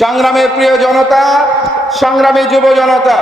সংগ্রামের প্রিয় জনতা, সংগ্রামী যুব জনতা,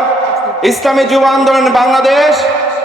ইসলামী যুব আন্দোলন বাংলাদেশ,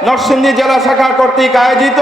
নরসিংদী জেলা শাখা কর্তৃক আয়োজিত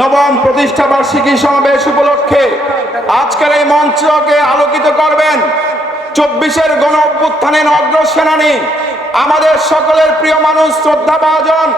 নবম প্রতিষ্ঠা বার্ষিকী সমাবেশ উপলক্ষে আজকের এই মঞ্চকে আলোকিত করবেন চব্বিশের গণ অভ্যুত্থানের অগ্রসেনানী, আমাদের সকলের প্রিয় মানুষ শ্রদ্ধা ভাজন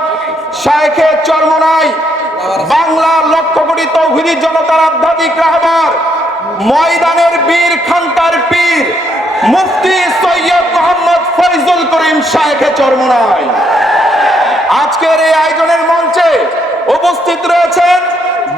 শায়েখে চরমনাই, বাংলার লক্ষ কোটি তৌহিদি জনতার আধ্যাত্মিক রাহবার, ময়দানের বীর খান্তার মুফতি সৈয়দ মোহাম্মদ ফরিজুল করিম শায়েখে চরমনাই। আজকের এই আয়োজনের মঞ্চে উপস্থিত রয়েছেন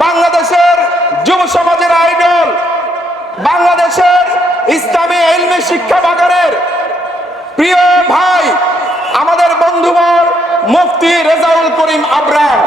বাংলাদেশের যুব সমাজের আইডল, বাংলাদেশের ইসলামী এলমে শিক্ষা বাগানের প্রিয় ভাই, আমাদের বন্ধুবর মুফতি রেজাউল করিম আবরার।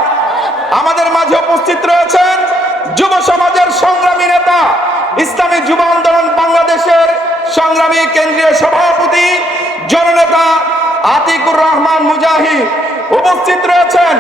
আমাদের মাঝে উপস্থিত রয়েছেন যুব সমাজের সংগ্রামী নেতা, ইসলামী যুব সংগ্রামী কেন্দ্রীয় সভাপতি জননেতা আতিকুর রহমান মুজাহিদ উপস্থিত রয়েছেন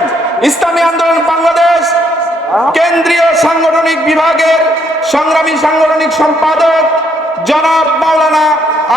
ইসলামী আন্দোলন বাংলাদেশ কেন্দ্রীয় সাংগঠনিক বিভাগের সংগ্রামী সাংগঠনিক সম্পাদক জনাব মাওলানা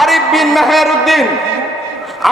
আরিফ বিন মেহের উদ্দিন।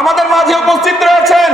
আমাদের মাঝে উপস্থিত রয়েছেন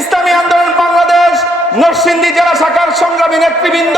ইসলামী আন্দোলন বাংলাদেশ নরসিংদী জেলা শাখার সংগ্রামী নেতৃবৃন্দ।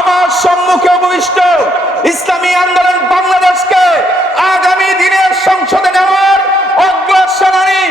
আমার সম্মুখে উপবিষ্ট ইসলামী আন্দোলন বাংলাদেশকে আগামী দিনের সংসদে নেওয়ার অগ্রসেনানী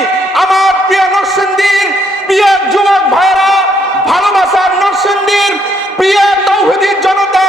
আমার প্রিয় নরসিংদীর প্রিয় যুবক ভাইরা ভালোবাসার নরসিংদীর প্রিয় তৌহিদির জনতা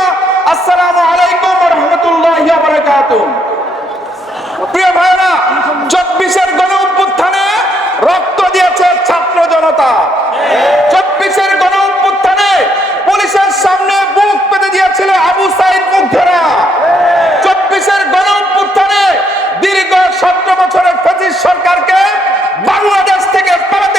আসসালামু আলাইকুম রহমতুল্লাহ প্রিয় ভাইরা চব্বিশের গণ উত্থানে রক্ত দিয়েছে ছাত্র জনতা।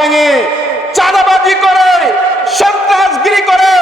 ভেঙে চাঁদাবাজি করে, সন্ত্রাসগিরি করে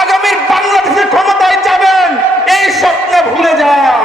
আগামীর বাংলাদেশের ক্ষমতায় যাবেন, এই স্বপ্নে ভুলে যান।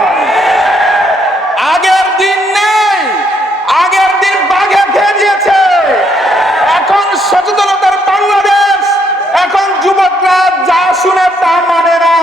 আগের দিন নেই, আগের দিন বাঘে খেয়ে দিয়েছে এখন সচেতনতার বাংলাদেশ, এখন যুবকরা যা শুনে তা মানে না।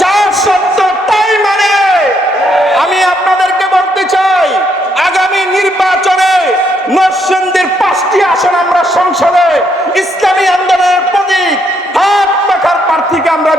যা সত্য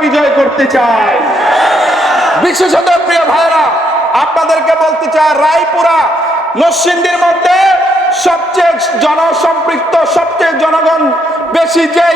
বিজয় করতে চায়। বিশেষত প্রিয় ভাইরা আপনাদেরকে বলতে চায় রায়পুরা, নরসিংদীর মধ্যে সবচেয়ে জনসম্পৃক্ত, সবচেয়ে জনগণ বেশি যে